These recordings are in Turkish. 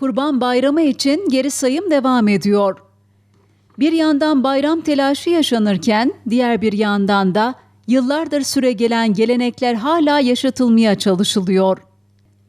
Kurban Bayramı için geri sayım devam ediyor. Bir yandan bayram telaşı yaşanırken diğer bir yandan da yıllardır süregelen gelenekler hala yaşatılmaya çalışılıyor.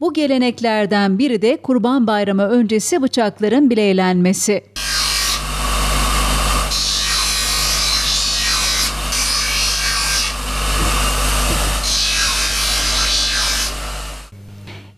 Bu geleneklerden biri de Kurban Bayramı öncesi bıçakların bileylenmesi.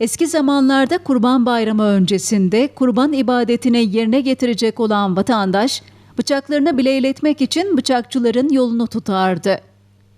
Eski zamanlarda Kurban Bayramı öncesinde kurban ibadetini yerine getirecek olan vatandaş bıçaklarını bileyletmek için bıçakçıların yolunu tutardı.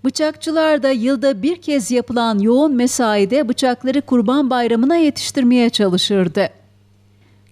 Bıçakçılar da yılda bir kez yapılan yoğun mesaide bıçakları Kurban Bayramı'na yetiştirmeye çalışırdı.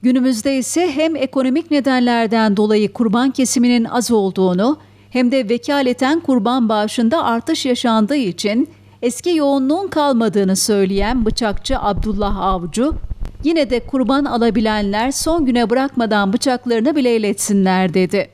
Günümüzde ise hem ekonomik nedenlerden dolayı kurban kesiminin az olduğunu hem de vekaleten kurban bağışında artış yaşandığı için eski yoğunluğun kalmadığını söyleyen bıçakçı Abdullah Avcı, yine de kurban alabilenler son güne bırakmadan bıçaklarını bileyletsinler dedi.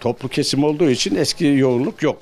Toplu kesim olduğu için eski yoğunluk yok.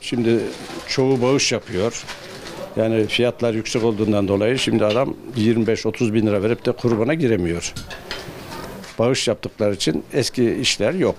Şimdi çoğu bağış yapıyor. Yani fiyatlar yüksek olduğundan dolayı şimdi adam 25-30 bin lira verip de kurbana giremiyor. Bağış yaptıkları için eski işler yok.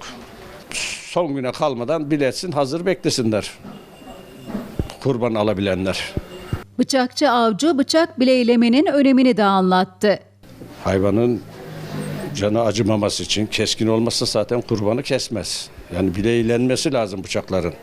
Son güne kalmadan biletsin hazır beklesinler. Kurban alabilenler. Bıçakçı Avcı bıçak bileylemenin önemini de anlattı. Hayvanın canı acımaması için keskin olmazsa zaten kurbanı kesmez. Yani bileylenmesi lazım bıçakların.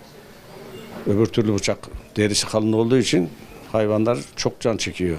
Öbür türlü bıçak derisi kalın olduğu için hayvanlar çok can çekiyor.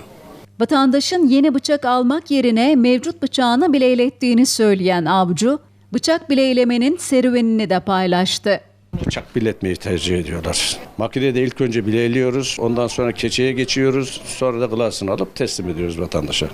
Vatandaşın yeni bıçak almak yerine mevcut bıçağını bileylettiğini söyleyen Avcı, bıçak bileylemenin serüvenini de paylaştı. Bıçak biletmeyi tercih ediyorlar. Makinede ilk önce bileyliyoruz, ondan sonra keçeye geçiyoruz, sonra da glasını alıp teslim ediyoruz vatandaşa.